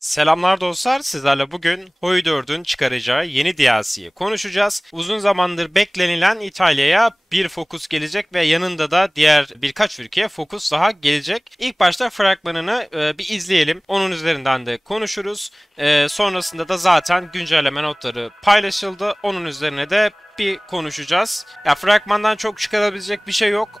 Selamlar dostlar, sizlerle bugün Hoi 4'ün çıkaracağı yeni DLC'yi konuşacağız. Uzun zamandır beklenilen İtalya'ya bir fokus gelecek ve yanında da diğer birkaç ülkeye fokus daha gelecek. İlk başta fragmanını e, bir izleyelim. Onun üzerinden de konuşuruz. E, sonrasında da zaten güncelleme notları paylaşıldı. Onun üzerine de bir konuşacağız. Ya fragmandan çok çıkarabilecek bir şey yok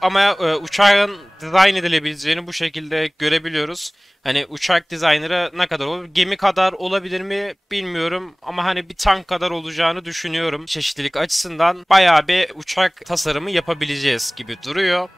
ama e, uçağın dizayn edilebileceğini bu şekilde görebiliyoruz. Hani uçak dizaynları ne kadar olur? Gemi kadar olabilir mi bilmiyorum ama hani bir tank kadar olacağını düşünüyorum. Çeşitlilik açısından bayağı bir uçak tasarımı yapabileceğiz gibi duruyor.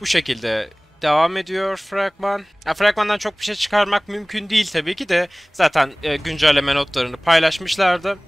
Bu şekilde devam ediyor fragman. Ya, fragmandan çok bir şey çıkarmak mümkün değil tabii ki de zaten e, güncelleme notlarını paylaşmışlardı.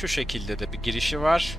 Şu şekilde de bir girişi var.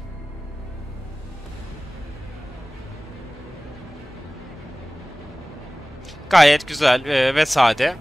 Gayet güzel e, ve sade.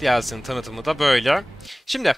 DLC'nin tanıtımı da böyle. Şimdi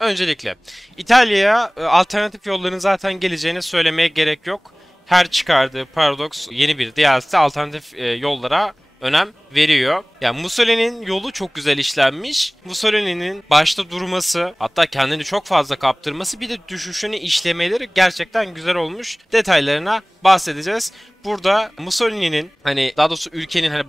öncelikle İtalya'ya e, alternatif yolların zaten geleceğini söylemeye gerek yok. Her çıkardığı Paradox yeni bir DLC alternatif e, yollara önem veriyor. Yani Mussolini'nin yolu çok güzel işlenmiş. Mussolini'nin başta durması, hatta kendini çok fazla kaptırması bir de düşüşünü işlemeleri gerçekten güzel olmuş. Detaylarına bahsedeceğiz. Burada Mussolini'nin hani daha doğrusu ülkenin hani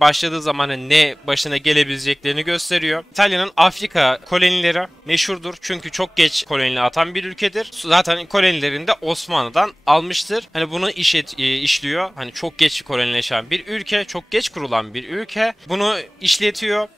başladığı zaman hani ne başına gelebileceklerini gösteriyor. İtalya'nın Afrika kolonileri meşhurdur. Çünkü çok geç koloni atan bir ülkedir. Zaten kolonilerini de Osmanlı'dan almıştır. Hani bunu iş e, işliyor. Hani çok geç kolonileşen bir ülke, çok geç kurulan bir ülke. Bunu işletiyor.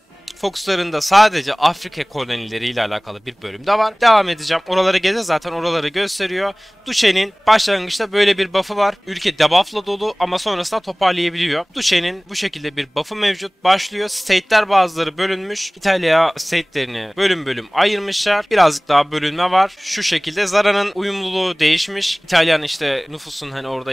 Fokuslarında sadece Afrika kolonileriyle alakalı bir bölüm de var. Devam edeceğim. Oraları geze zaten oraları gösteriyor. Duche'nin başlangıçta böyle bir buff'ı var. Ülke debuff'la dolu ama sonrasında toparlayabiliyor. Duche'nin bu şekilde bir buff'ı mevcut. Başlıyor. State'ler bazıları bölünmüş. İtalya state'lerini bölüm bölüm ayırmışlar. Birazcık daha bölünme var. Şu şekilde Zara'nın uyumluluğu değişmiş. İtalyan işte nüfusun hani orada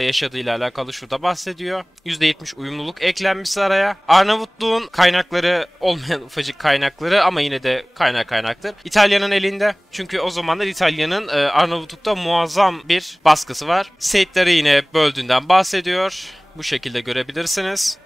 yaşadığıyla alakalı şurada bahsediyor. %70 uyumluluk eklenmiş Zara'ya. Arnavutluğun kaynakları olmayan ufacık kaynakları ama yine de kaynak kaynaktır. İtalya'nın elinde. Çünkü o zamanlar İtalya'nın e, Arnavutluk'ta muazzam bir baskısı var. Seyitleri yine böldüğünden bahsediyor. Bu şekilde görebilirsiniz.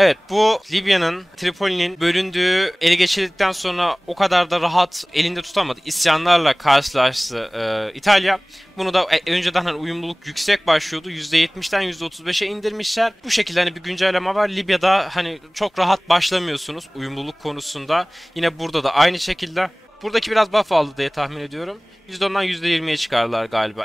Evet bu Libya'nın, Tripoli'nin bölündüğü, ele geçirdikten sonra o kadar da rahat elinde tutamadı. İsyanlarla karşılaştı e, İtalya. Bunu da e, önceden hani uyumluluk yüksek başlıyordu. %70'den %35'e indirmişler. Bu şekilde hani bir güncelleme var. Libya'da hani çok rahat başlamıyorsunuz uyumluluk konusunda. Yine burada da aynı şekilde. Buradaki biraz buff aldı diye tahmin ediyorum. %10'dan %20'ye çıkardılar galiba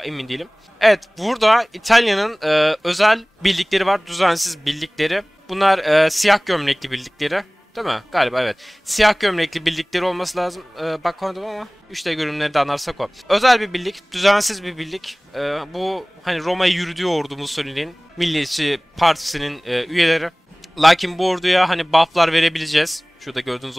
emin değilim. Evet burada İtalya'nın e, özel bildikleri var. Düzensiz bildikleri. Bunlar e, siyah gömlekli bildikleri. Değil mi? Galiba evet. Siyah gömlekli bildikleri olması lazım. E, bakmadım ama 3D görünümleri de anlarsak o. Özel bir birlik, düzensiz bir birlik. E, bu hani Roma'yı yürüdüğü ordu Mussolini'nin Milliyetçi Partisi'nin e, üyeleri. Lakin bu orduya hani bufflar verebileceğiz. Şurada gördüğünüz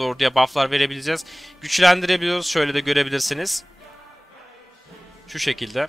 orduya bufflar verebileceğiz. Güçlendirebiliyoruz. Şöyle de görebilirsiniz. Şu şekilde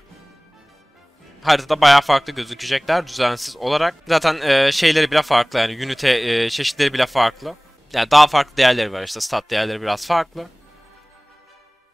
haritada bayağı farklı gözükecekler düzensiz olarak. Zaten e, şeyleri bile farklı yani ünite e, çeşitleri bile farklı. Yani daha farklı değerleri var işte stat değerleri biraz farklı.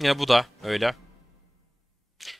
Yine bu da öyle.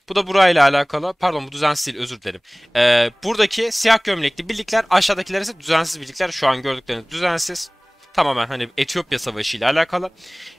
Bu da burayla alakalı. Pardon bu düzensiz değil özür dilerim. Ee, buradaki siyah gömlekli birlikler aşağıdakiler ise düzensiz birlikler. Şu an gördükleriniz düzensiz. Tamamen hani Etiyopya Savaşı ile alakalı.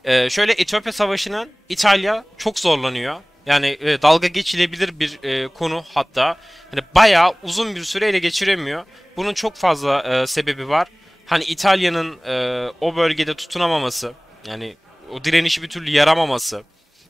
Ee, şöyle Etiyopya Savaşı'nın İtalya çok zorlanıyor. Yani e, dalga geçilebilir bir e, konu hatta. Hani bayağı uzun bir süre ele geçiremiyor. Bunun çok fazla e, sebebi var. Hani İtalya'nın e, o bölgede tutunamaması, yani o direnişi bir türlü yaramaması,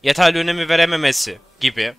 yeterli önemi verememesi gibi.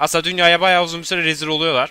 Aslında dünyaya bayağı uzun bir süre rezil oluyorlar.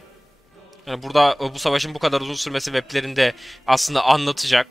Yani burada e, bu savaşın bu kadar uzun sürmesi weblerinde aslında anlatacak.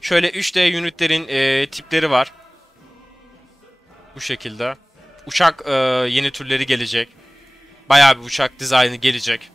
Şöyle 3D unitlerin e, tipleri var. Bu şekilde. Uçak e, yeni türleri gelecek. Bayağı bir uçak dizaynı gelecek.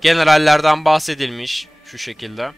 Generallerden bahsedilmiş şu şekilde.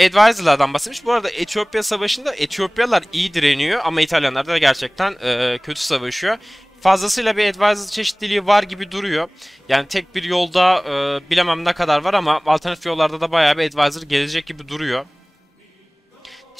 Advisor'lardan bahsetmiş. Bu arada Etiyopya Savaşı'nda Etiyopyalılar iyi direniyor ama İtalyanlar da gerçekten e, kötü savaşıyor. Fazlasıyla bir advisor çeşitliliği var gibi duruyor. Yani tek bir yolda e, bilemem ne kadar var ama alternatif yollarda da bayağı bir advisor gelecek gibi duruyor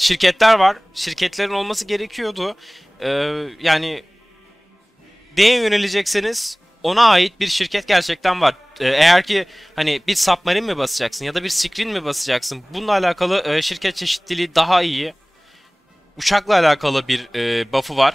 şirketler var. Şirketlerin olması gerekiyordu. Ee, yani neye yönelecekseniz ona ait bir şirket gerçekten var. E, eğer ki hani bir submarine mi basacaksın ya da bir screen mi basacaksın? Bununla alakalı e, şirket çeşitliliği daha iyi. Uçakla alakalı bir e, buff'ı var.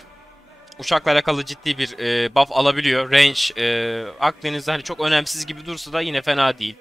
Uçakla alakalı ciddi bir e, buff alabiliyor. Range e, Akdeniz'de hani çok önemsiz gibi dursa da yine fena değil.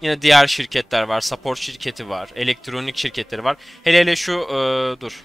Yine diğer şirketler var. Support şirketi var. Elektronik şirketleri var. Hele hele şu e, dur.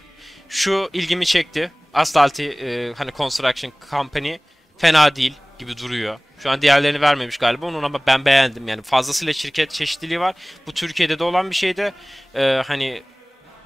Şu ilgimi çekti. Astalti e, hani Construction Company fena değil gibi duruyor. Şu an diğerlerini vermemiş galiba onun ama ben beğendim. Yani fazlasıyla şirket çeşitliliği var. Bu Türkiye'de de olan bir şeyde e, hani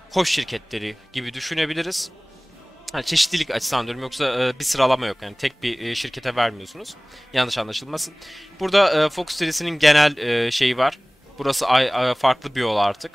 koş şirketleri gibi düşünebiliriz. Ha, çeşitlilik açısından diyorum yoksa e, bir sıralama yok yani tek bir e, şirkete vermiyorsunuz. Yanlış anlaşılmasın. Burada e, Focus serisinin genel e, şeyi var. Burası ay, ay, farklı bir yol artık.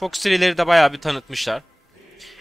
Focus serileri de bayağı bir tanıtmışlar.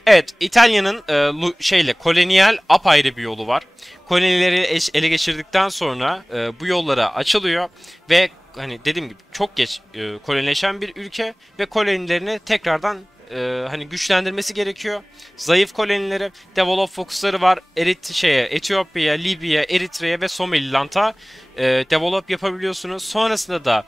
Evet, İtalya'nın e, şeyle kolonyal apayrı bir yolu var. Kolonileri ele geçirdikten sonra e, bu yollara açılıyor ve hani dediğim gibi çok geç e, kolonileşen bir ülke ve kolonilerini tekrardan e, hani güçlendirmesi gerekiyor. Zayıf kolonileri, develop fokusları var. Erit şeye, Etiyopya, Libya, Eritrea ve Somaliland'a e, develop yapabiliyorsunuz. Sonrasında da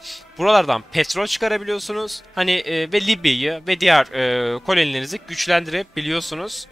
buralardan petrol çıkarabiliyorsunuz. Hani e, ve Libya'yı ve diğer e, kolonilerinizi güçlendirebiliyorsunuz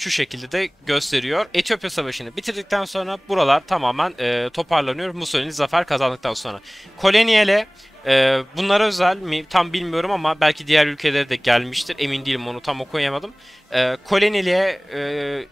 şu şekilde de gösteriyor. Etiyopya Savaşı'nı bitirdikten sonra buralar tamamen e, toparlanıyor. Mussolini zafer kazandıktan sonra. Kolonyale e, bunlara özel mi tam bilmiyorum ama belki diğer ülkelere de gelmiştir. Emin değilim onu tam okuyamadım. E, Kolonyale e,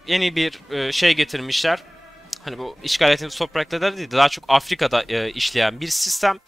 yeni bir e, şey getirmişler. Hani bu işgal ettiğimiz topraklarda değil daha çok Afrika'da e, işleyen bir sistem.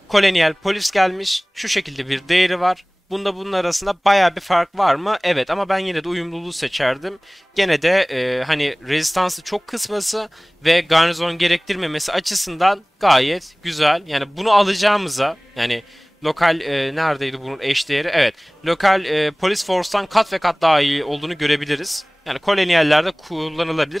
Kolonyal polis gelmiş. Şu şekilde bir değeri var. Bunda bunun arasında baya bir fark var mı? Evet ama ben yine de uyumluluğu seçerdim. Gene de e, hani rezistansı çok kısması ve garnizon gerektirmemesi açısından gayet güzel. Yani bunu alacağımıza yani lokal e, neredeydi bunun eşdeğeri? Evet. Lokal e, polis force'tan kat ve kat daha iyi olduğunu görebiliriz. Yani kolonyallerde kullanılabilir.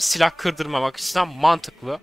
Silah kırdırmamak açısından mantıklı.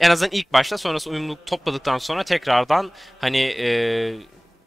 En azından ilk başta sonrası uyumluluk topladıktan sonra tekrardan hani e,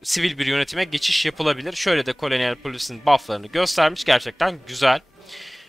sivil bir yönetime geçiş yapılabilir. Şöyle de kolonyal polisin bufflarını göstermiş. Gerçekten güzel.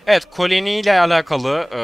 Evet koloni ile alakalı e,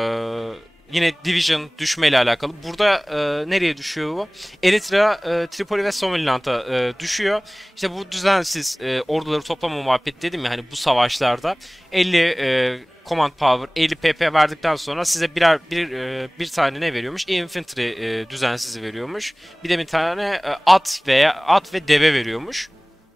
yine division düşme ile alakalı. Burada e, nereye düşüyor bu? Eritrea, e, Tripoli ve Somaliland'a e, düşüyor. İşte bu düzensiz e, orduları toplama muhabbet dedim ya hani bu savaşlarda 50 e, command power 50 pp verdikten sonra size birer bir e, bir tane ne veriyormuş? Infantry e, düzensizi veriyormuş. Bir de bir tane e, at veya at ve deve veriyormuş.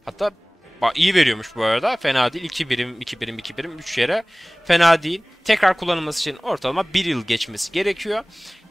Hatta iyi veriyormuş bu arada. Fena değil. 2 birim, 2 birim, 2 birim 3 yere. Fena değil. Tekrar kullanılması için ortalama 1 yıl geçmesi gerekiyor.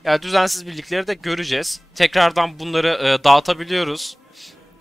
Yani düzensiz birlikleri de göreceğiz. Tekrardan bunları e, dağıtabiliyoruz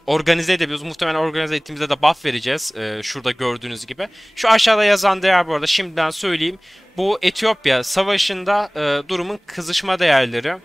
organize edebiliyoruz. Muhtemelen organize ettiğimizde de buff vereceğiz. Ee, şurada gördüğünüz gibi. Şu aşağıda yazan değer bu arada şimdiden söyleyeyim. Bu Etiyopya savaşında e, durumun kızışma değerleri.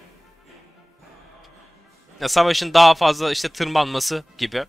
Ya, savaşın daha fazla işte tırmanması gibi.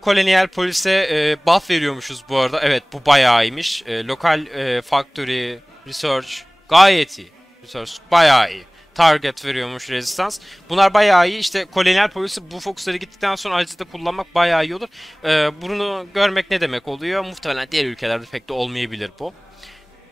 Kolonyal polise e, buff veriyormuşuz bu arada. Evet bu bayağı iyiymiş. E, lokal e, factory, research gayet iyi. Research bayağı iyi target veriyormuş rezistans. Bunlar bayağı iyi. İşte kolonyal polisi bu fokusları gittikten sonra haritada kullanmak bayağı iyi olur. Ee, bunu görmek ne demek oluyor? Muhtemelen diğer ülkelerde pek de olmayabilir bu.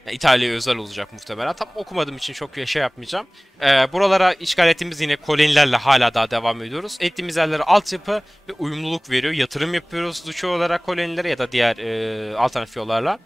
Yani İtalya'ya özel olacak muhtemelen. Tam okumadığım için çok şey yapmayacağım. Ee, buralara işgal ettiğimiz yine kolonilerle hala daha devam ediyoruz. Ettiğimiz yerlere altyapı ve uyumluluk veriyor. Yatırım yapıyoruz duçu olarak kolonilere ya da diğer e, alternatif yollarla.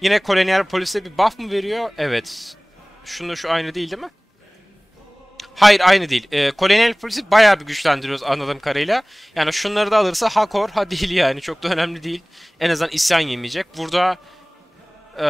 Yine kolonyal polise bir buff mı veriyor? Evet. Şunu şu aynı değil değil mi? Hayır aynı değil. E, kolonyal polisi bayağı bir güçlendiriyoruz anladığım kadarıyla. Yani şunları da alırsa ha kor ha değil yani. Çok da önemli değil. En azından isyan yemeyecek. Burada e,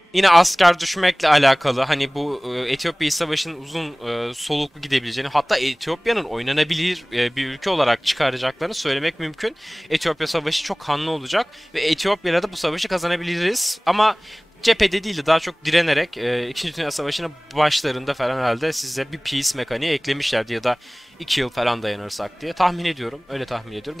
yine asker düşmekle alakalı. Hani bu e, Etiyopya Savaşı'nın uzun e, soluklu gidebileceğini hatta Etiyopya'nın oynanabilir e, bir ülke olarak çıkaracaklarını söylemek mümkün. Etiyopya Savaşı çok kanlı olacak ve Etiyopya'da da bu savaşı kazanabiliriz. Ama cephede değil de daha çok direnerek e, İkinci Dünya Savaşı'nın başlarında falan herhalde size bir peace mekaniği eklemişlerdi ya da 2 yıl falan dayanırsak diye tahmin ediyorum. Öyle tahmin ediyorum.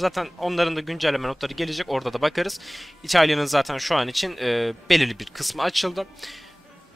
Zaten onların da güncelleme notları gelecek. Orada da bakarız. İtalya'nın zaten şu an için e, belirli bir kısmı açıldı.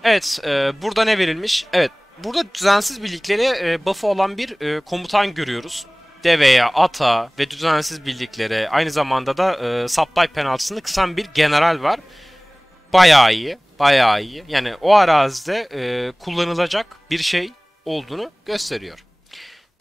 Evet, e, burada ne verilmiş? Evet, burada düzensiz birliklere e, buff'ı olan bir e, komutan görüyoruz. Deveye, ata ve düzensiz birliklere aynı zamanda da e, supply penaltısını kısan bir general var bayağı iyi. Bayağı iyi. Yani o arazide e, kullanılacak bir şey olduğunu gösteriyor.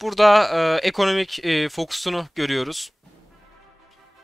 Burada e, ekonomik e, fokusunu görüyoruz.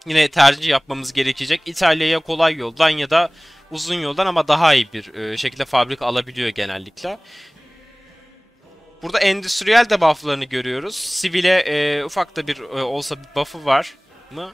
Yine tercih yapmamız gerekecek. İtalya'ya kolay yoldan ya da uzun yoldan ama daha iyi bir e, şekilde fabrika alabiliyor genellikle. Burada endüstriyel de görüyoruz. Sivile e, ufak da bir e, olsa bir buff'ı var mı?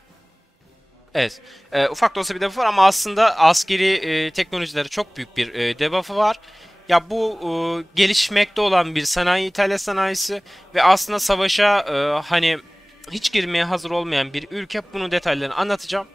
Evet. E, ufak da olsa bir debuff'ı var ama aslında askeri e, teknolojilere çok büyük bir e, debuff'ı var. Ya bu e, gelişmekte olan bir sanayi İtalya sanayisi ve aslında savaşa e, hani hiç girmeye hazır olmayan bir ülke. Bunun detaylarını anlatacağım.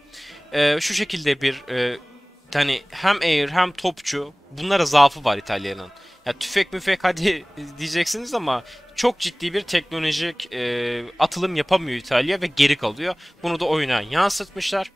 E, şu şekilde bir e, hani hem air hem topçu bunlara zaafı var İtalya'nın. Ya tüfek müfek hadi diyeceksiniz ama çok ciddi bir teknolojik e, atılım yapamıyor İtalya ve geri kalıyor. Bunu da oyuna yansıtmışlar.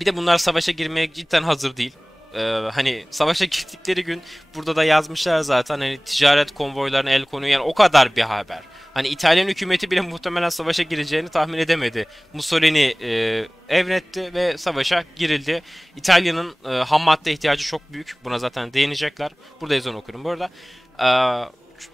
Bir de bunlar savaşa girmeye cidden hazır değil. Ee, hani savaşa girdikleri gün burada da yazmışlar zaten hani ticaret konvoylarına el konuyor yani o kadar bir haber. Hani İtalyan hükümeti bile muhtemelen savaşa gireceğini tahmin edemedi. Mussolini e, evretti ve savaşa girildi. İtalya'nın e, ham madde ihtiyacı çok büyük. Buna zaten değinecekler. Burada yazan okuyorum bu arada. Ee,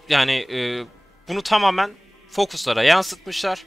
yani e, bunu tamamen fokuslara yansıtmışlar.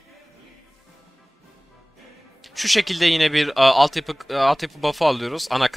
Şu şekilde yine bir e, altyapı e, altyapı buff'ı alıyoruz ana.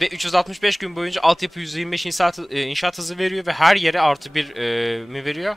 Ve 365 gün boyunca altyapı 125 inşaat, e, inşaat hızı veriyor ve her yere artı bir e, mi veriyor?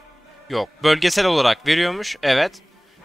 Yok. Bölgesel olarak veriyormuş. Evet.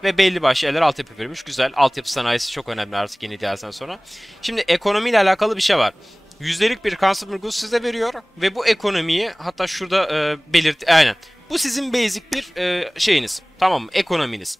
Ve belli başlı yerler altyapı veriyormuş. Güzel. Altyapı sanayisi çok önemli artık yeni idealden sonra. Şimdi ekonomiyle alakalı bir şey var. Yüzdelik bir consumer goods size veriyor. Ve bu ekonomiyi hatta şurada e, belirt... Aynen. Bu sizin basic bir e, şeyiniz. Tamam mı? Ekonominiz.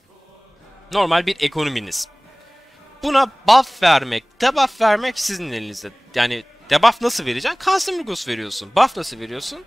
Normal bir ekonominiz. Buna buff vermek, debuff vermek sizin elinizde. Yani debuff nasıl vereceksin? Goods veriyorsun. Buff nasıl veriyorsun?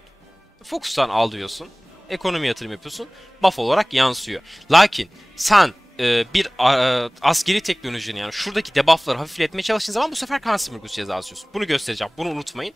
Focus'tan al diyorsun ekonomi yatırım yapıyorsun. Buff olarak yansıyor. Lakin sen e, bir e, askeri teknolojinin yani şuradaki debuffları hafifletmeye çalıştığın zaman bu sefer Consumer Goods cezası alıyorsun. Bunu göstereceğim. Bunu unutmayın.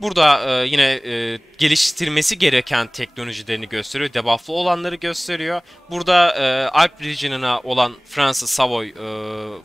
Burada e, yine e, geliştirmesi gereken teknolojilerini gösteriyor. Debufflı olanları gösteriyor. Burada e, Alp Region'ına olan Fransız Savoy e,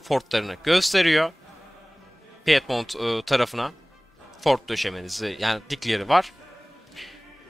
fortlarını gösteriyor. Piedmont e, tarafına fort döşemenizi yani dikleri var.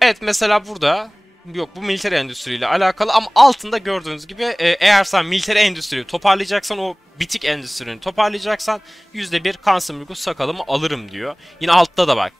Evet mesela burada yok bu militer endüstriyle alakalı ama altında gördüğünüz gibi e, eğer sen militer endüstriyi toparlayacaksan o bitik endüstrini toparlayacaksan %1 Consumer Goods sakalımı alırım diyor. Yine altta da bak.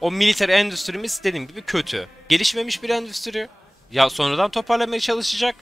O militer endüstrimiz dediğim gibi kötü. Gelişmemiş bir endüstri. Ya sonradan toparlamaya çalışacak.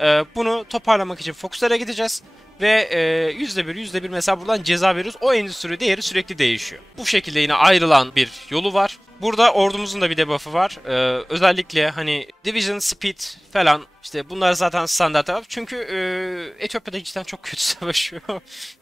E, bunu toparlamak için fokuslara gideceğiz. Ve e, %1 %1 mesela buradan ceza veriyoruz. O endüstri değeri sürekli değişiyor. Bu şekilde yine ayrılan bir yolu var. Burada ordumuzun da bir debuff'ı var. Ee, özellikle hani Division Speed falan işte bunlar zaten standart debuff. Çünkü e, Etiyopya'da cidden çok kötü savaşıyor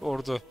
ordu.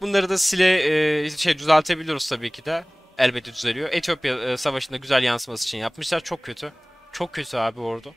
Bunları da sile e, şey düzeltebiliyoruz tabii ki de. Elbette düzeliyor. Etiyopya e, savaşında güzel yansıması için yapmışlar. Çok kötü. Çok kötü abi ordu.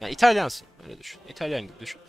Yani İtalyansın öyle düşün. İtalyan gibi düşün.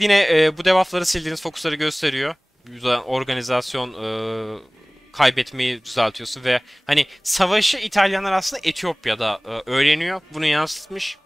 Yine e, bu debuff'ları sildiğiniz fokusları gösteriyor. Organizasyon e, kaybetmeyi düzeltiyorsun ve hani savaşı İtalyanlar aslında Etiyopya'da e, öğreniyor. Bunu yansıtmış.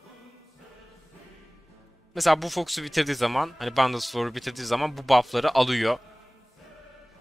Mesela bu Fox'u bitirdiği zaman hani Bundles War'u bitirdiği zaman bu buff'ları alıyor.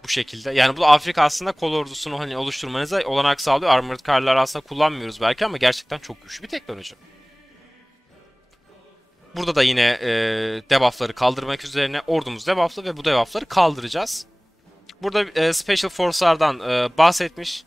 Bu şekilde. Yani bu Afrika aslında kol ordusunu hani oluşturmanıza olanak sağlıyor. Armored Car'lar aslında kullanmıyoruz belki ama gerçekten çok güçlü bir teknoloji. Burada da yine e, debuff'ları kaldırmak üzerine ordumuz debuff'lı ve bu debuff'ları kaldıracağız. Burada e, Special Force'lardan e, bahsetmiş.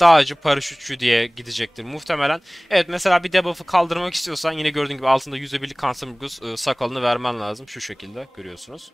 Dağcı, paraşütçü diye gidecektir muhtemelen. Evet mesela bir debuff'ı kaldırmak istiyorsan yine gördüğün gibi altında %1'lik Consumer e, sakalını vermen lazım. Şu şekilde görüyorsunuz.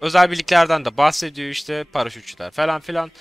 Özel birliklerden de bahsediyor işte paraşütçüler falan filan.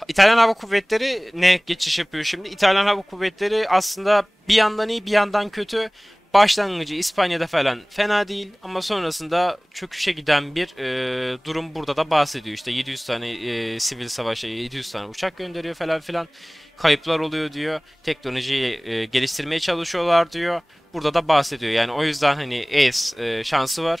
İtalyan Hava Kuvvetleri ne geçiş yapıyor şimdi? İtalyan Hava Kuvvetleri aslında bir yandan iyi bir yandan kötü başlangıcı İspanya'da falan fena değil ama sonrasında çöküşe giden bir e, durum burada da bahsediyor. İşte 700 tane e, sivil savaşa 700 tane uçak gönderiyor falan filan. Kayıplar oluyor diyor. Teknolojiyi e, geliştirmeye çalışıyorlar diyor. Burada da bahsediyor. Yani o yüzden hani ACE e, şansı var.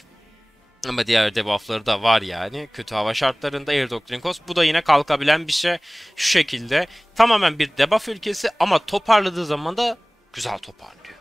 Ama diğer debuffları da var yani. Kötü hava şartlarında Air Doctrine Cost. Bu da yine kalkabilen bir şey. Şu şekilde. Tamamen bir debuff ülkesi ama toparladığı zaman da güzel toparlıyor.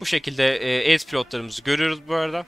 Bu şekilde e, ace pilotlarımızı görüyoruz bu arada.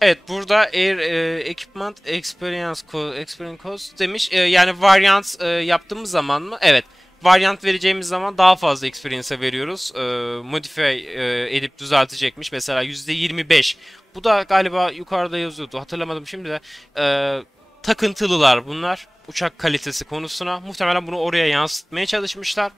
Evet burada Air e, Equipment Experience Cost, Experience demiş. E, yani variant e, yaptığımız zaman mı? Evet. Variant vereceğimiz zaman daha fazla experience'e veriyoruz. E, modify e, edip düzeltecekmiş. Mesela %25. Bu da galiba yukarıda yazıyordu. Hatırlamadım şimdi de. E, takıntılılar bunlar. Uçak kalitesi konusuna. Muhtemelen bunu oraya yansıtmaya çalışmışlar.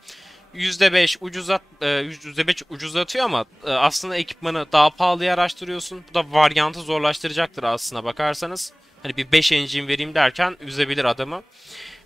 %5 ucuzat e, %5 ucuzlatıyor ama e, aslında ekipmanı daha pahalıya araştırıyorsun. Bu da varyantı zorlaştıracaktır aslına bakarsanız. Hani bir 5 engine vereyim derken üzebilir adamı.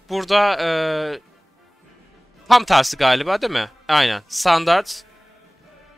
Burada e, tam tersi galiba değil mi? Aynen. Standart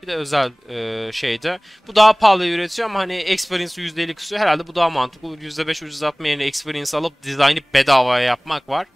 bir de özel e, şeyde. Bu daha pahalı üretiyor ama hani experience %50 kısıyor. Herhalde bu daha mantıklı olur. %5 ucuzlatma yerine experience alıp dizaynı bedavaya yapmak var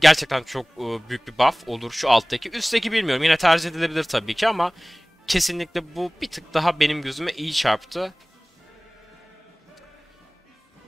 gerçekten çok e, büyük bir buff olur şu alttaki. Üstteki bilmiyorum. Yine tercih edilebilir tabii ki ama kesinlikle bu bir tık daha benim gözüme iyi çarptı.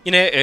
Yine e,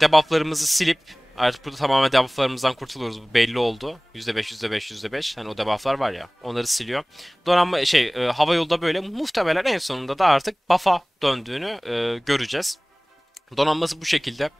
debufflarımızı silip artık burada tamamen debufflarımızdan kurtuluyoruz. Bu belli oldu. %5, %5, %5. Hani o debufflar var ya. Onları siliyor. Donanma şey e, hava yolda böyle muhtemelen en sonunda da artık buff'a döndüğünü e, göreceğiz. Donanması bu şekilde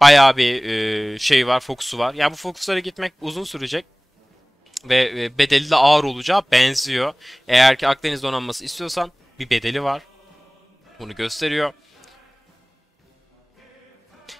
bayağı bir e, şey var, fokusu var. Yani bu fokuslara gitmek uzun sürecek ve e, bedeli de ağır olacağı benziyor. Eğer ki Akdeniz donanması istiyorsan bir bedeli var. Bunu gösteriyor.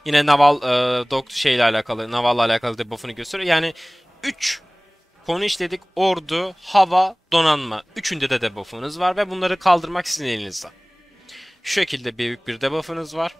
Yine naval e, dok şeyle alakalı, navalla alakalı debuff'unu gösteriyor. Yani 3 konu işledik. Ordu, hava, donanma. Üçünde de debuff'unuz var ve bunları kaldırmak sizin elinizde. Şu şekilde büyük bir debuff'ınız var.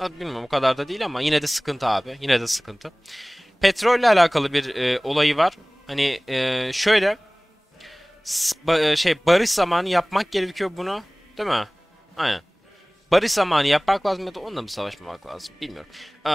Bilmiyorum o kadar da değil ama yine de sıkıntı abi. Yine de sıkıntı. Petrolle alakalı bir e, olayı var. Hani e, şöyle ba, e, şey barış zamanı yapmak gerekiyor bunu. Değil mi? Aynen. Barış zamanı yapmak lazım ya da onunla mı savaşmamak lazım bilmiyorum. Ee,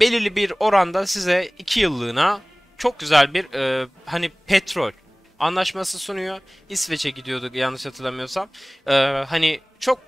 belirli bir oranda size 2 yıllığına çok güzel bir e, hani petrol anlaşması sunuyor. İsveç'e gidiyorduk yanlış hatırlamıyorsam. Ee, hani çok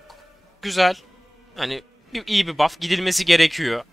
güzel hani bir, iyi bir buff. Gidilmesi gerekiyor.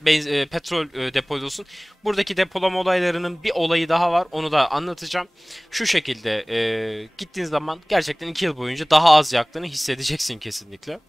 Benz, e, petrol e, depolusun. Buradaki depolama olaylarının bir olayı daha var. Onu da anlatacağım. Şu şekilde e, gittiğin zaman gerçekten 2 yıl boyunca daha az yaktığını hissedeceksin kesinlikle.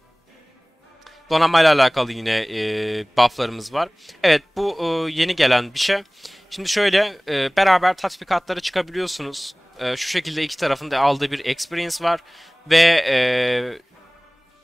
Donanmayla alakalı yine e, bufflarımız var. Evet bu e, yeni gelen bir şey. Şimdi şöyle e, beraber tatbikatlara çıkabiliyorsunuz. E, şu şekilde iki tarafında aldığı bir experience var. Ve e,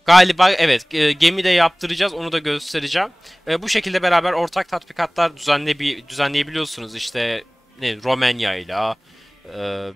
Galiba evet e, gemide yaptıracağız onu da göstereceğim. E, bu şekilde beraber ortak tatbikatlar düzenle düzenleyebiliyorsunuz işte ne Romanya ile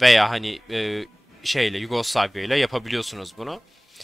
veya hani e, şeyle Yugoslavya ile yapabiliyorsunuz bunu.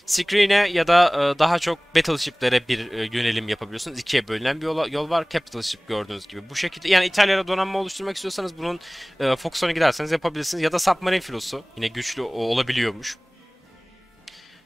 Screen'e ya da e, daha çok Battleship'lere bir e, yönelim yapabiliyorsunuz. İkiye bölünen bir yol, yol var. Capital Ship gördüğünüz gibi. Bu şekilde yani İtalya'da donanma oluşturmak istiyorsanız bunun e, Foxon'a giderseniz yapabilirsiniz. Ya da Submarine filosu yine güçlü olabiliyormuş.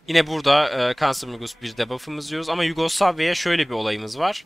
Yine burada e, Kansermugus bir debuff'ımız yiyoruz ama Yugoslavya'ya şöyle bir olayımız var.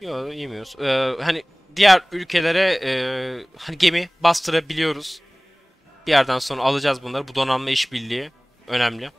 Yok yemiyoruz. E, hani diğer ülkelere e, hani gemi bastırabiliyoruz. Bir yerden sonra alacağız bunları. Bu donanma işbirliği önemli.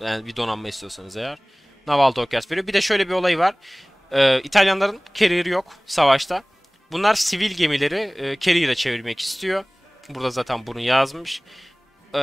Yani bir donanma istiyorsanız eğer. Naval Dockyard veriyor. Bir de şöyle bir olay var. E, İtalyanların carrier yok savaşta. Bunlar sivil gemileri e, carrier'e çevirmek istiyor. Burada zaten bunu yazmış e,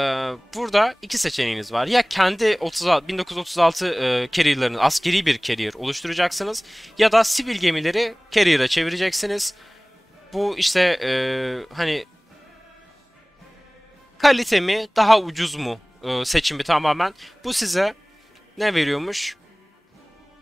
burada iki seçeneğiniz var. Ya kendi 30, 1936 e, carrier'larını askeri bir carrier oluşturacaksınız ya da sivil gemileri carrier'a çevireceksiniz. Bu işte e, hani kalite mi daha ucuz mu e, seçimi tamamen. Bu size ne veriyormuş?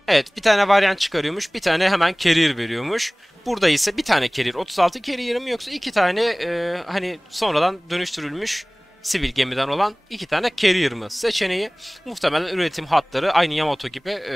Evet bir tane varyant çıkarıyormuş. Bir tane hemen carrier veriyormuş. Burada ise bir tane carrier 36 carrier mi yoksa iki tane e, hani sonradan dönüştürülmüş sivil gemiden olan iki tane carrier mı seçeneği muhtemelen üretim hatları aynı Yamato gibi e,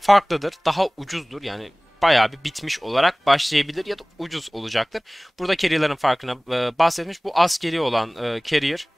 farklıdır. Daha ucuzdur yani bayağı bir bitmiş olarak başlayabilir ya da ucuz olacaktır. Burada carrier'ların farkına e, bahsetmiş. Bu askeri olan e, carrier.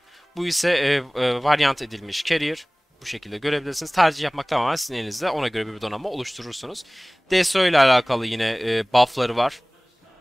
Bu ise e, e, varyant edilmiş carrier. Bu şekilde görebilirsiniz. Tercih yapmak tamamen sizin elinizde. Ona göre bir donanma oluşturursunuz. DSO ile alakalı yine e, buff'ları var.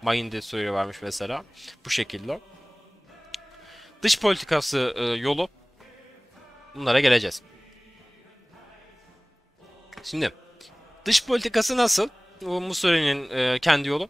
Mine DSO'yu varmış mesela. Bu şekilde. Dış politikası e, yolu bunlara geleceğiz. Şimdi dış politikası nasıl? Bu Mussolini'nin e, kendi yolu.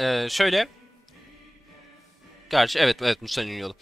E, şöyle Gerçi evet evet Mussolini'nin yolu.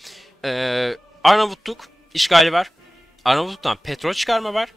E, Arnavutluk işgali var. Arnavutluk'tan petrol çıkarma var.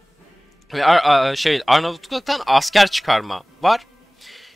Ve Ar- Ar- şey Arnavutluk'tan asker çıkarma var.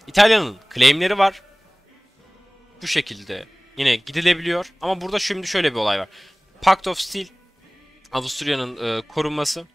İtalya'nın claimleri var. Bu şekilde yine gidilebiliyor. Ama burada şimdi şöyle bir olay var. Pact of Steel Avusturya'nın e, korunması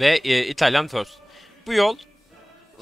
ve e, İtalyan First. Bu yol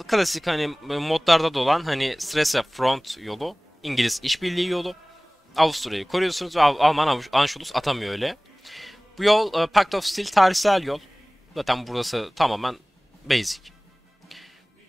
klasik hani modlarda da olan hani Stresa Front yolu, İngiliz işbirliği yolu. Avusturya'yı koruyorsunuz ve Al- Alman Anschluss atamıyor öyle. Bu yol e, Pact of Steel tarihsel yol. Zaten burası tamamen basic.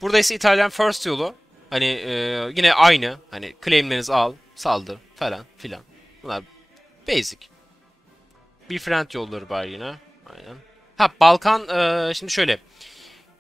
Burada ise İtalyan First yolu. Hani e, yine aynı. Hani claimlerinizi al, saldır falan filan. Bunlar basic. Befriend yolları var yine. Aynen. Ha Balkan e, şimdi şöyle.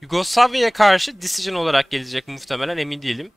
Yugoslavya'ya karşı decision olarak gelecek muhtemelen emin değilim.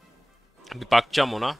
Bir bakacağım ona.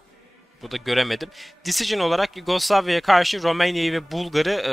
Burada göremedim. Decision olarak Yugoslavya'ya karşı Romanya'yı ve Bulgar'ı e,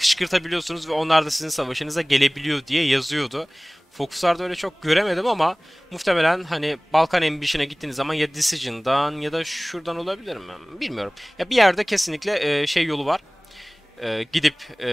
kışkırtabiliyorsunuz ve onlar da sizin savaşınıza gelebiliyor diye yazıyordu. Fokuslarda öyle çok göremedim ama muhtemelen hani Balkan Ambition'a gittiğiniz zaman ya Decision'dan ya da şuradan olabilir mi? Bilmiyorum. Ya bir yerde kesinlikle e, şey yolu var. E, gidip e,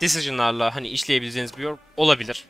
Decision'larla hani işleyebileceğiniz bir yol olabilir.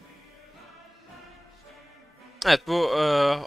Evet bu e,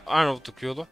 Arnavutluk yolu.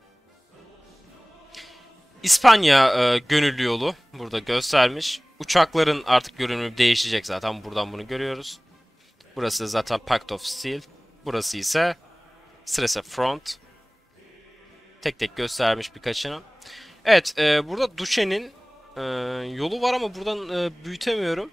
İspanya e, gönüllü yolu burada göstermiş. Uçakların artık görünümü değişecek zaten buradan bunu görüyoruz. Burası zaten Pact of Steel. Burası ise Stresa Front. Tek tek göstermiş birkaçını. Evet e, burada Duche'nin e, yolu var ama buradan e, büyütemiyorum.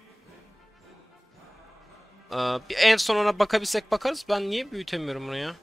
E, bir en son ona bakabilsek bakarız. Ben niye büyütemiyorum bunu ya?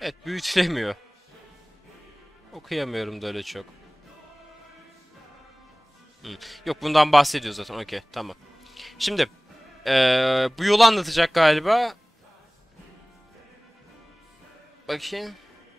Evet büyütülemiyor. Okuyamıyorum da öyle çok. Hı. Yok bundan bahsediyor zaten. Okey tamam. Şimdi eee, bu yolu anlatacak galiba. Bakayım.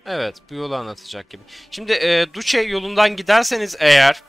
Evet bu yolu anlatacak gibi. Şimdi eee Duce yolundan giderseniz eğer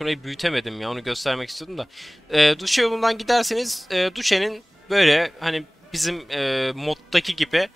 Burayı büyütemedim ya onu göstermek istiyordum da. Eee Duce yolundan giderseniz eee Duce'nin böyle hani bizim eee moddaki gibi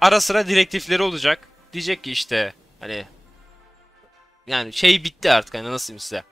ara sıra direktifleri olacak. Diyecek ki işte hani yani şey bitti artık hani nasıl size.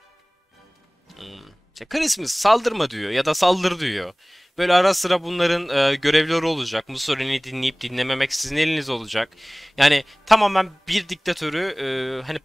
Hmm. İşte Christmas saldırma diyor ya da saldır diyor. Böyle ara sıra bunların e, görevleri olacak. Mussolini'yi dinleyip dinlememek sizin eliniz olacak. Yani tamamen bir diktatörü e, hani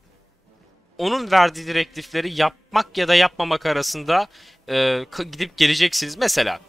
onun verdiği direktifleri yapmak ya da yapmamak arasında e, gidip geleceksiniz. Mesela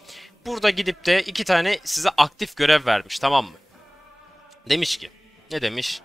burada gidip de iki tane size aktif görev vermiş tamam mı? Demiş ki ne demiş?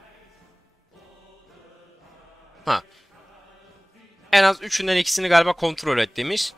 Ha. En az üçünden ikisini galiba kontrol et demiş.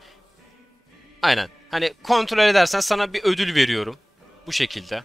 Aynen. Hani kontrol edersen sana bir ödül veriyorum. Bu şekilde.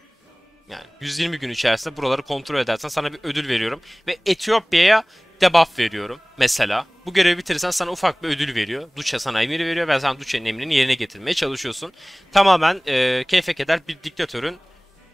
Yani 120 gün içerisinde buraları kontrol edersen sana bir ödül veriyorum. Ve Etiyopya'ya debuff veriyorum. Mesela. Bu görevi bitirirsen sana ufak bir ödül veriyor. Duçe sana emir veriyor ve sen Duçe'nin emrini yerine getirmeye çalışıyorsun. Tamamen e, keyfe keder bir diktatörün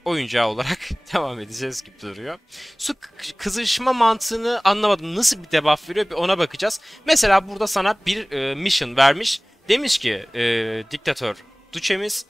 oyuncağı olarak devam edeceğiz gibi duruyor. Su kızışma mantığını anlamadım. Nasıl bir debuff veriyor bir ona bakacağız. Mesela burada sana bir e, mission vermiş. Demiş ki e, diktatör Duçemiz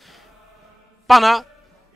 bana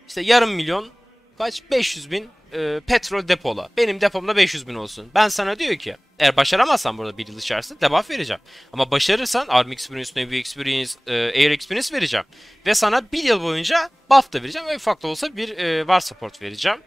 işte yarım milyon kaç 500 bin e, petrol depola. Benim depomda 500 bin olsun. Ben sana diyor ki eğer başaramazsan burada bir yıl içerisinde debuff vereceğim. Ama başarırsan Army Experience, Navy Experience, e, Air Experience vereceğim. Ve sana bir yıl boyunca buff da vereceğim ve ufak da olsa bir e, var support vereceğim.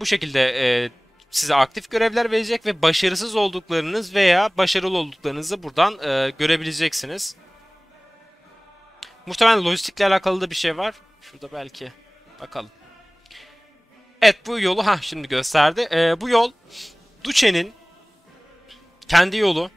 Bu şekilde e, size aktif görevler verecek ve başarısız olduklarınız veya başarılı olduklarınızı buradan e, görebileceksiniz. Muhtemelen lojistikle alakalı da bir şey var. Şurada belki. Bakalım. Evet bu yolu ha şimdi gösterdi. E, bu yol Duce'nin kendi yolu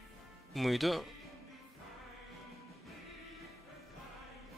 muydu?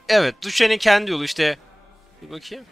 Evet, Duce'nin kendi yolu işte. Bir bakayım.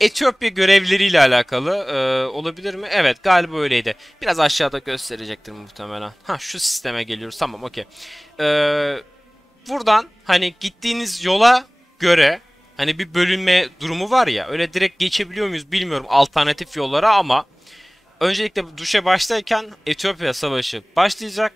Etiyopya görevleriyle alakalı e, olabilir mi? Evet galiba öyleydi. Biraz aşağıda gösterecektir muhtemelen. Ha şu sisteme geliyoruz. Tamam okey. E, buradan hani gittiğiniz yola göre hani bir bölünme durumu var ya. Öyle direkt geçebiliyor muyuz bilmiyorum alternatif yollara ama öncelikle duşa başlarken Etiyopya Savaşı başlayacak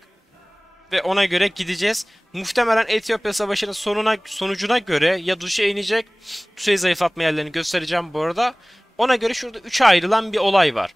ve ona göre gideceğiz. Muhtemelen Etiyopya Savaşı'nın sonuna sonucuna göre ya duşa inecek. Duşa'yı zayıflatma yerlerini göstereceğim bu arada. Ona göre şurada 3'e ayrılan bir olay var.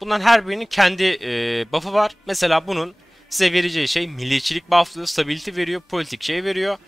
Bunların her birinin kendi e, buff'ı var. Mesela bunun size vereceği şey milliyetçilik buff'lıyor, stability veriyor, politik şey veriyor.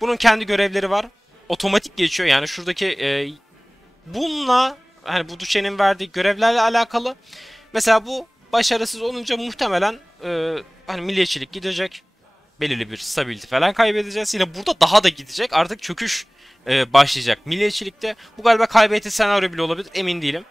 Bunun kendi görevleri var. Otomatik geçiyor. Yani şuradaki e, bununla hani bu Duçe'nin verdiği görevlerle alakalı. Mesela bu başarısız olunca muhtemelen e, hani milliyetçilik gidecek. Belirli bir stability falan kaybedeceğiz. Yine burada daha da gidecek. Artık çöküş e, başlayacak. Milliyetçilikte bu galiba kaybettiği senaryo bile olabilir. Emin değilim.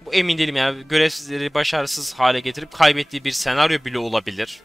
Bu emin değilim yani görevsizleri başarısız hale getirip kaybettiği bir senaryo bile olabilir.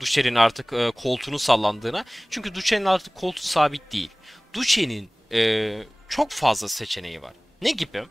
Duçer'in artık e, koltuğunu sallandığına. Çünkü Duçer'in artık koltuğu sabit değil. Duçe'nin e, çok fazla seçeneği var. Ne gibi?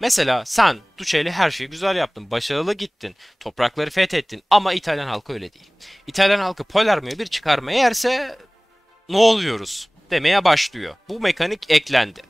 Mesela sen Duçe'yle her şeyi güzel yaptın. Başarılı gittin. Toprakları fethettin. Ama İtalyan halkı öyle değil. İtalyan halkı Palermo'ya bir çıkarma yerse ne oluyoruz demeye başlıyor. Bu mekanik eklendi.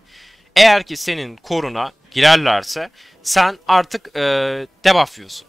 Eğer ki senin koruna girerlerse sen artık e, debuff yiyorsun.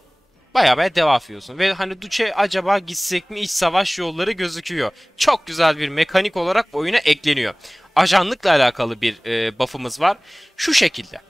Bayağı bayağı debuff yiyorsun. Ve hani Duce acaba gitsek mi iç savaş yolları gözüküyor. Çok güzel bir mekanik olarak oyuna ekleniyor. Ajanlıkla alakalı bir e, buff'ımız var. Şu şekilde.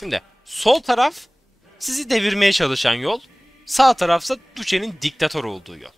Şimdi sol taraf sizi devirmeye çalışan yol. Sağ tarafsa Duce'nin diktatör olduğu yol.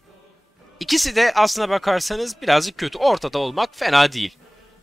İkisi de aslına bakarsanız birazcık kötü. Ortada olmak fena değil.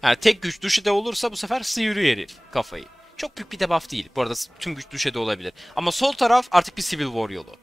Yani tek güç Duce'de olursa bu sefer sıyırıyor herif kafayı. Çok büyük bir debuff değil. Bu arada tüm güç Duce'de olabilir. Ama sol taraf artık bir Civil War yolu.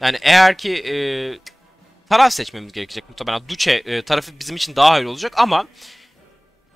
Yani eğer ki e, taraf seçmemiz gerekecek muhtemelen Duce e, tarafı bizim için daha hayırlı olacak ama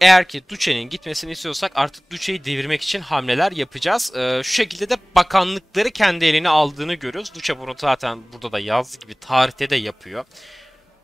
eğer ki Duce'nin gitmesini istiyorsak artık Duce'yi devirmek için hamleler yapacağız. E, şu şekilde de bakanlıkları kendi eline aldığını görüyoruz. Duce bunu zaten burada da yazdığı gibi tarihte de yapıyor.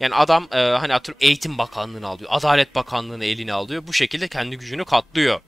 Yani adam e, hani atıyorum eğitim bakanlığını alıyor, adalet bakanlığını eline alıyor. Bu şekilde kendi gücünü katlıyor.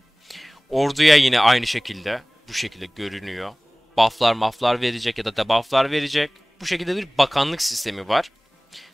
Orduya yine aynı şekilde bu şekilde görünüyor. Bufflar maflar verecek ya da debufflar verecek. Bu şekilde bir bakanlık sistemi var.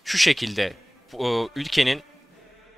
Şu şekilde e, ülkenin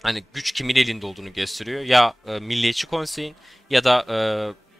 hani güç kimin elinde olduğunu gösteriyor. Ya e, Milliyetçi Konsey'in ya da e,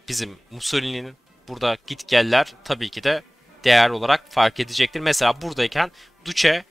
bizim Mussolini'nin burada git geller tabii ki de değer olarak fark edecektir. Mesela buradayken Duce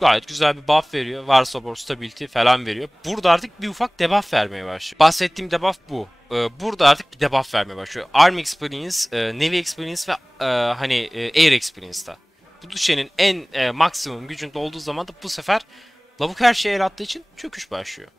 gayet güzel bir buff veriyor. Varsobor stability falan veriyor. Burada artık bir ufak debuff vermeye başlıyor. Bahsettiğim debuff bu. Ee, burada artık bir debuff vermeye başlıyor. Arm Experience, e, Navy Experience ve e, hani e, Air Experience'da. Bu düşenin en e, maksimum gücünde olduğu zaman da bu sefer lavuk her şeye el attığı için çöküş başlıyor.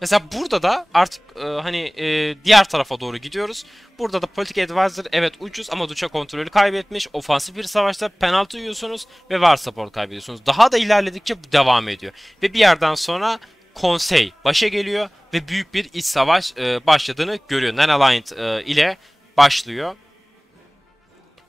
Mesela burada da artık e, hani e, diğer tarafa doğru gidiyoruz. Burada da politik advisor evet ucuz ama Duça kontrolü kaybetmiş. Ofansif bir savaşta penaltı yiyorsunuz ve var support kaybediyorsunuz. Daha da ilerledikçe bu devam ediyor. Ve bir yerden sonra konsey başa geliyor ve büyük bir iç savaş e, başladığını görüyor. Non-aligned e, ile başlıyor.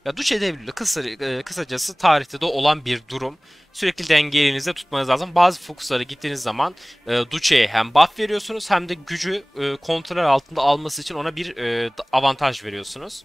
Ya Duce devrili kısa, e, kısacası tarihte de olan bir durum. Sürekli dengeyi tutmanız lazım. Bazı fokuslara gittiğiniz zaman e, Duce'ye hem buff veriyorsunuz hem de gücü e, kontrol altında alması için ona bir e, avantaj veriyorsunuz.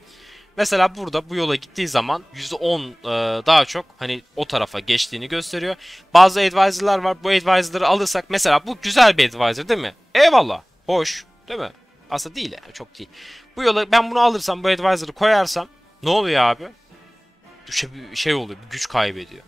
Mesela burada bu yola gittiği zaman %10 e, daha çok hani o tarafa geçtiğini gösteriyor. Bazı advisor'lar var. Bu advisor'ları alırsak mesela bu güzel bir advisor değil mi? Eyvallah. Hoş. Değil mi? Aslında değil yani çok değil. Bu yola ben bunu alırsam bu advisor'ı koyarsam ne oluyor abi? Bir şey oluyor. Bir güç kaybediyor.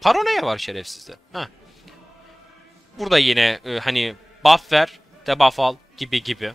Paranoya var şerefsizde. Heh. Burada yine e, hani buff ver, debuff al gibi gibi.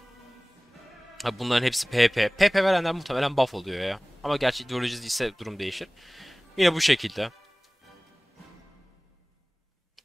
Bunların hepsi PP. PP verenler muhtemelen buff oluyor ya. Ama gerçi ideoloji ise durum değişir. Yine bu şekilde.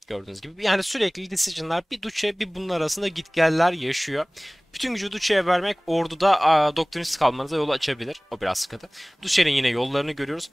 Gördüğünüz gibi. Yani sürekli decision'lar bir Duce bir bunun arasında gitgeller yaşıyor. Bütün gücü Duce'ye vermek orduda a, doktrinsiz kalmanıza yol açabilir. O biraz sıkıntı. Duce'nin yine yollarını görüyoruz.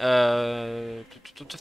Ee,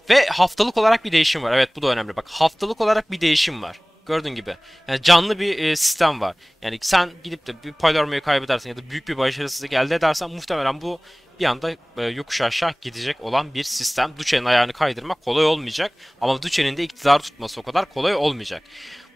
ve haftalık olarak bir değişim var. Evet bu da önemli. Bak haftalık olarak bir değişim var. Gördüğün gibi. Yani canlı bir e, sistem var. Yani sen gidip de bir Palermo'yu kaybedersen ya da büyük bir başarısızlık elde edersen muhtemelen bu bir anda e, yokuş aşağı gidecek olan bir sistem. Duce'nin ayağını kaydırmak kolay olmayacak. Ama Duce'nin de iktidar tutması o kadar kolay olmayacak.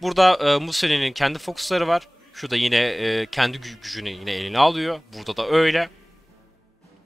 Burada e, Mussolini'nin kendi fokusları var. Şurada yine e, kendi gücünü yine eline alıyor. Burada da öyle.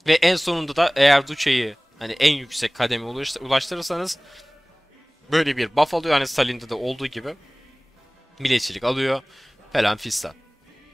Ve en sonunda da eğer Duce'yi hani en yüksek kademe ulaştırırsanız böyle bir buff alıyor. Hani Stalin'de de olduğu gibi milliyetçilik alıyor falan fistan.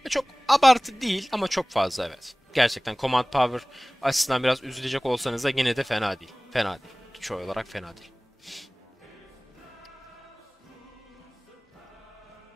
Ve çok abartı değil ama çok fazla evet. Gerçekten command power açısından biraz üzülecek olsanız da yine de fena değil. Fena değil. Çoğu olarak fena değil.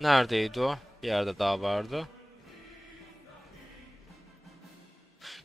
Neredeydi o? Bir yerde daha vardı.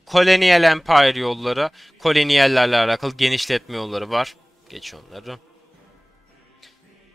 Colonial Empire yolları. Koloniyellerle alakalı genişletme yolları var. Geç onları.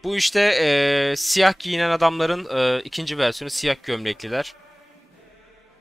Bu işte e, siyah giyinen adamların e, ikinci versiyonu siyah gömlekliler.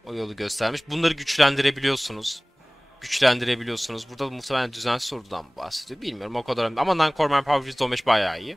O yolu göstermiş. Bunları güçlendirebiliyorsunuz. Güçlendirebiliyorsunuz. Burada da muhtemelen düzensiz ordudan bahsediyor. Bilmiyorum o kadar önemli. Ama Non-Core Power %15 bayağı iyi.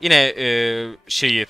Yine e, şeyi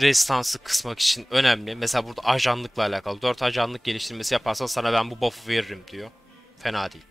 rezistansı kısmak için önemli. Mesela burada ajanlıkla alakalı. 4 ajanlık geliştirmesi yaparsan sana ben bu buff'u veririm diyor. Fena değil.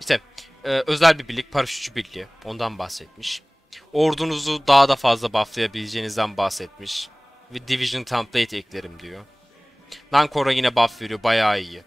İşte e, özel bir birlik, paraşütçü birliği. Ondan bahsetmiş. Ordunuzu daha da fazla bufflayabileceğinizden bahsetmiş. Ve Division Template eklerim diyor. Nankor'a yine buff veriyor. Bayağı iyi.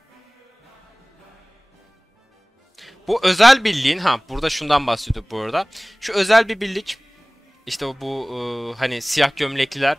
Bu özel birliğin ha burada şundan bahsediyor bu arada. Şu özel bir birlik işte bu e, hani siyah gömlekliler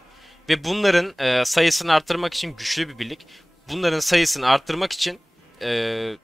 ve bunların e, sayısını arttırmak için güçlü bir birlik. Bunların sayısını arttırmak için e,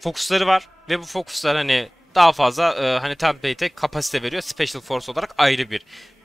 fokusları var ve bu fokuslar hani daha fazla e, hani template'e kapasite veriyor. Special Force olarak ayrı bir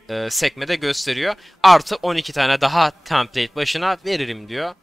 e, sekmede gösteriyor. Artı 12 tane daha template başına veririm diyor.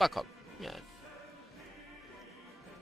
Bakalım yani.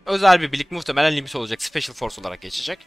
Özel bir birlik muhtemelen limit olacak. Special Force olarak geçecek.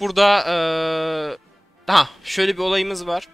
Burada ee, ha şöyle bir olayımız var.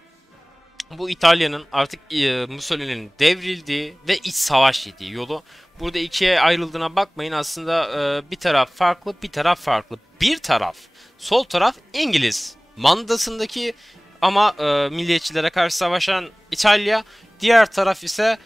Bu İtalya'nın artık e, Mussolini'nin devrildiği ve iç savaş yediği yolu. Burada ikiye ayrıldığına bakmayın aslında e, bir taraf farklı bir taraf farklı. Bir taraf sol taraf İngiliz mandasındaki ama e, milliyetçilere karşı savaşan İtalya. Diğer taraf ise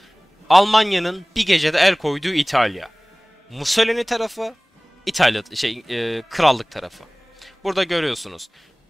Almanya'nın bir gecede el koyduğu İtalya. Mussolini tarafı İtalya şey e, krallık tarafı. Burada görüyorsunuz.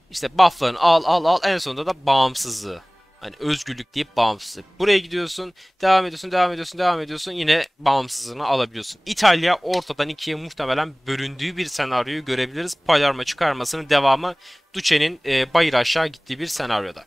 İşte buff'larını al al al en sonunda da bağımsızlığı. Hani özgürlük deyip bağımsızlık. Buraya gidiyorsun, devam ediyorsun, devam ediyorsun, devam ediyorsun. Yine bağımsızlığını alabiliyorsun. İtalya ortadan ikiye muhtemelen bölündüğü bir senaryoyu görebiliriz. Palermo çıkarmasının devamı Duce'nin e, bayır aşağı gittiği bir senaryoda.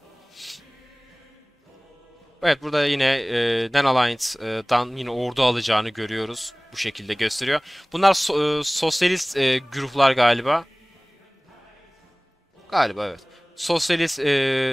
Evet burada yine e, Dan Alliance'dan yine ordu alacağını görüyoruz. Bu şekilde gösteriyor. Bunlar so, e, sosyalist e, gruplar galiba. Galiba evet. Sosyalist e,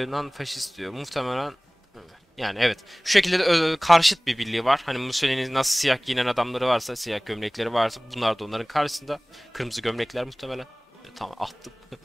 non-faşist diyor. Muhtemelen yani evet. Şu şekilde de karşıt bir birliği var. Hani Mussolini'nin nasıl siyah giyinen adamları varsa, siyah gömlekleri varsa bunlar da onların karşısında. Kırmızı gömlekler muhtemelen. E, tamam attım.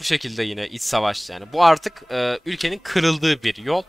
Bu şekilde yine iç savaş yani. Bu artık e, ülkenin kırıldığı bir yol.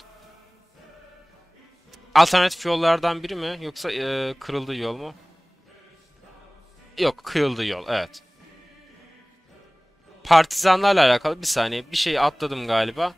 Alternatif yollardan biri mi yoksa e, kırıldığı yol mu? Yok kırıldığı yol evet. Partizanlarla alakalı bir saniye bir şey atladım galiba.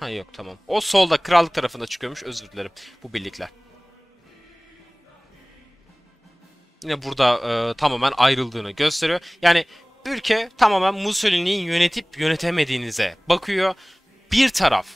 Ha yok tamam. O solda krallık tarafında çıkıyormuş özür dilerim bu birlikler. Yine burada e, tamamen ayrıldığını gösteriyor. Yani ülke tamamen Mussolini'yi yönetip yönetemediğinize bakıyor. Bir taraf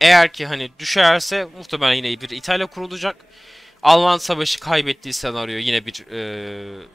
eğer ki hani düşerse muhtemelen yine bir İtalya kurulacak. Alman savaşı kaybettiği senaryo yine bir ee...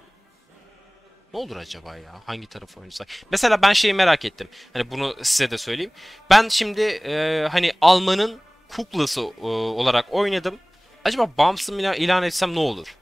ne olur acaba ya? Hangi taraf oynayacak? Mesela ben şeyi merak ettim. Hani bunu size de söyleyeyim. Ben şimdi e, hani Alman'ın kuklası e, olarak oynadım. Acaba ilan, ilan etsem ne olur?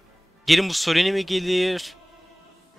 Geri Mussolini mi gelir?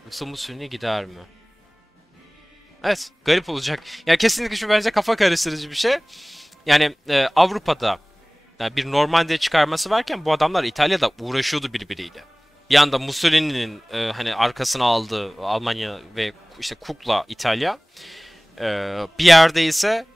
Yoksa Mussolini gider mi? Evet, garip olacak. Yani kesinlikle şu bence kafa karıştırıcı bir şey. Yani e, Avrupa'da yani bir Normandiya çıkarması varken bu adamlar İtalya'da uğraşıyordu birbiriyle. Bir anda Mussolini'nin e, hani arkasına aldığı Almanya ve işte Kukla İtalya. E, bir yerde ise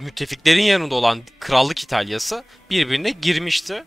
müttefiklerin yanında olan Krallık İtalya'sı birbirine girmişti.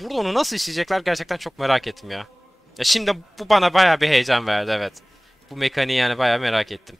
Burada onu nasıl işleyecekler gerçekten çok merak ettim ya. Ya şimdi bu bana baya bir heyecan verdi evet. Bu mekaniği yani baya merak ettim.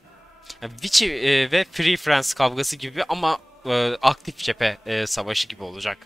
Yani Vichy e, ve Free France kavgası gibi ama e, aktif cephe e, savaşı gibi olacak.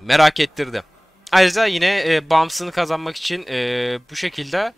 Merak ettirdi. Ayrıca yine e, bağımsızlığını kazanmak için e, bu şekilde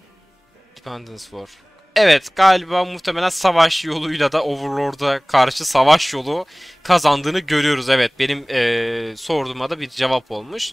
Dependence War. Evet galiba muhtemelen savaş yoluyla da Overlord'a karşı savaş yolu kazandığını görüyoruz. Evet benim e, sorduğuma da bir cevap olmuş.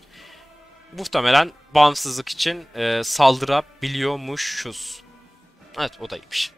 Muhtemelen bağımsızlık için e, saldırabiliyormuşuz. Evet o daymış.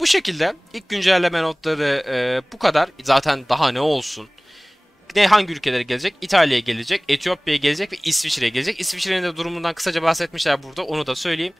Bu şekilde ilk güncelleme notları e, bu kadar. Zaten daha ne olsun. Ne hangi ülkelere gelecek? İtalya'ya gelecek, Etiyopya'ya gelecek ve İsviçre'ye gelecek. İsviçre'nin de durumundan kısaca bahsetmişler burada. Onu da söyleyeyim.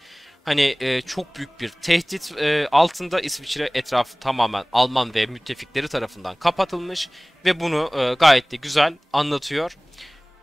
Hani e, çok büyük bir tehdit e, altında İsviçre etrafı tamamen Alman ve müttefikleri tarafından kapatılmış ve bunu e, gayet de güzel anlatıyor.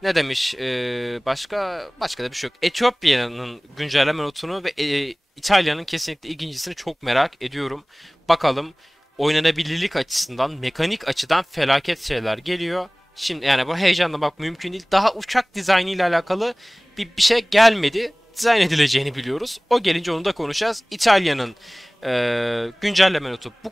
Ne demiş ee, başka? Başka da bir şey yok. Etiyopya'nın güncelleme notunu ve e, İtalya'nın kesinlikle ikincisini çok merak ediyorum. Bakalım oynanabilirlik açısından, mekanik açıdan felaket şeyler geliyor. Şimdi yani bu heyecanla bak mümkün değil. Daha uçak dizaynı ile alakalı bir, bir şey gelmedi. Dizayn edileceğini biliyoruz. O gelince onu da konuşacağız. İtalya'nın ee, güncelleme notu bu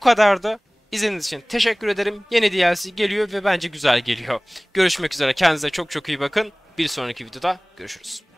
kadardı. İzlediğiniz için teşekkür ederim. Yeni DLC geliyor ve bence güzel geliyor. Görüşmek üzere. Kendinize çok çok iyi bakın. Bir sonraki videoda görüşürüz.